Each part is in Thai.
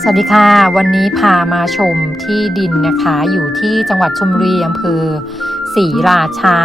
สวัสดีค่ะ วันนี้พามาชมที่ดินนะคะ อยู่ที่จังหวัดชลบุรีอำเภอศรีราชา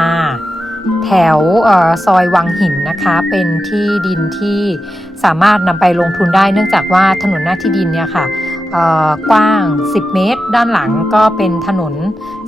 แถวออซอยวังหินนะคะ เป็นที่ดินที่สามารถนำไปลงทุนได้ เนื่องจากว่าถนนหน้าที่ดินเนี่ยค่ะออกว้าง 10 เมตร ด้านหลังก็เป็นถนน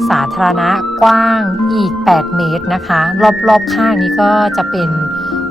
สาธารณะกว้างอีก 8 เมตรนะคะ รอบๆข้างนี้ก็จะเป็น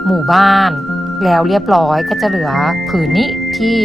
หมู่บ้านแล้วเรียบร้อยก็จะเหลือผืนนี้ที่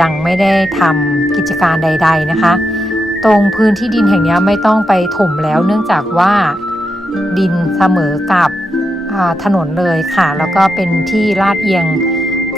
ยังไม่ได้ทำกิจการใด ๆนะคะ ตรงพื้นที่ดินแห่งนี้ไม่ต้องไปถมแล้ว เนื่องจากว่าดินเสมอกับถนนเลยค่ะ แล้วก็เป็นที่ลาดเอียง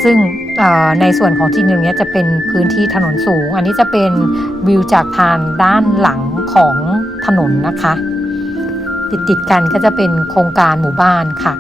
ซึ่งในส่วนของที่ดินตรงนี้จะเป็นพื้นที่ถนนสูง อันนี้จะเป็นวิวจากทางด้านหลังของถนนนะคะ ติดติดกันก็จะเป็นโครงการหมู่บ้านค่ะ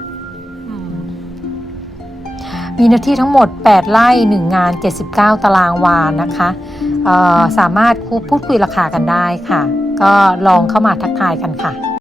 มีเนื้อที่ทั้งหมด 8 ไร่ 1 งาน 79 ตารางวานะคะสามารถพูดคุยราคากันได้ค่ะ ก็ลองเข้ามาทักทายกันค่ะ